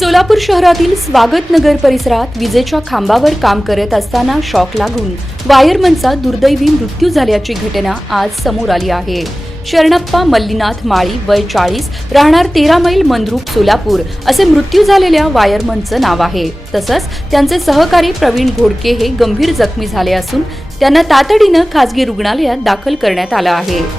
सोलापूर शहरातील स्वागत नगर परिसरात विजेच्या खांबावर काम करत असताना शॉक लागून वायरमनचा दुर्दैवी मृत्यू झाल्याची घटना आज समोर आली आहे. शरणप्पा मल्लीनाथ माळी वय चाळीस राहणार तेरा मैल मंद्रुप सोलापूर असे मृत्यू झालेल्या वायरमनचं नाव आहे. तसंच त्यांचे सहकारी प्रवीण घोडके हे गंभीर जखमी झाले असून त्यांना तातडीनं खासगी रुग्णालयात दाखल करण्यात आलं आहे.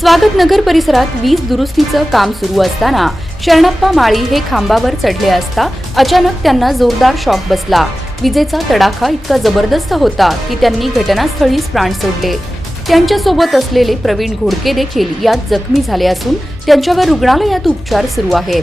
स्वागत नगर परिसरात वीज दुरुस्तीचं काम सुरू असताना शरणप्पा माळी हे खांबावर चढले असता अचानक त्यांना जोरदार शॉक बसला. विजेचा तडाखा इतका जबरदस्त होता की त्यांनी घटनास्थळीच प्राण सोडले. त्यांच्यासोबत असलेले प्रवीण घोडके देखील यात जखमी झाले असून त्यांच्यावर रुग्णालयात उपचार सुरू आहेत.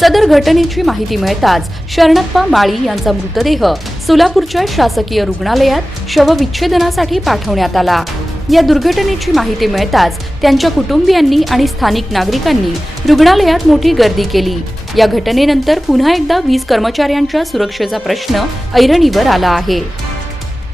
सदर घटनेची माहिती मिळताच शरणप्पा माळी यांचा मृतदेह सोलापूरच्या शासकीय रुग्णालयात शवविच्छेदनासाठी पाठवण्यात आला. या दुर्घटनेची माहिती मिळताच त्यांच्या कुटुंबियांनी आणि स्थानिक नागरिकांनी रुग्णालयात मोठी गर्दी केली. या घटनेनंतर पुन्हा एकदा वीज कर्मचाऱ्यांच्या सुरक्षेचा प्रश्न ऐरणीवर आला आहे.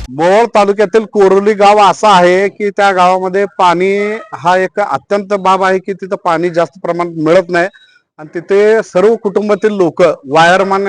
मोहोळ तालुक्यातील कोरोली गाव असं आहे की त्या गावामध्ये पाणी हा एक अत्यंत बाब आहे की तिथं पाणी जास्त प्रमाणात मिळत नाही. आणि तिथे सर्व कुटुंबातील लोक वायरमान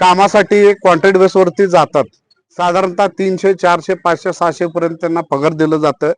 कामासाठी कॉन्ट्रॅक्ट बेसवरती जातात. साधारणतः तीनशे चारशे पाचशे सहाशे पर्यंत त्यांना पगार दिलं जातं.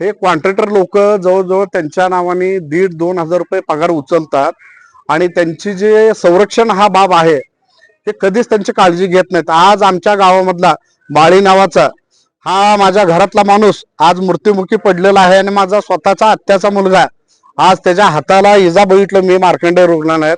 हे कॉन्ट्रॅक्टर लोक जवळजवळ त्यांच्या नावाने दीड दोन हजार रुपये पगार उचलतात. आणि त्यांची जे संरक्षण हा बाब आहे ते कधीच त्यांची काळजी घेत नाहीत. आज आमच्या गावामधला बाळी नावाचा हा माझ्या घरातला माणूस आज मृत्युमुखी पडलेला आहे आणि माझा स्वतःचा आत्याचा मुलगा आज त्याच्या हाताला इजा बघितलं मी मार्कंडे रुग्णालयात.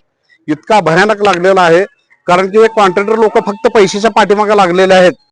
इतका भयानक लागलेला आहे. कारण की कॉन्ट्रॅक्टर लोक फक्त पैशाच्या पाठीमागे लागलेले आहेत.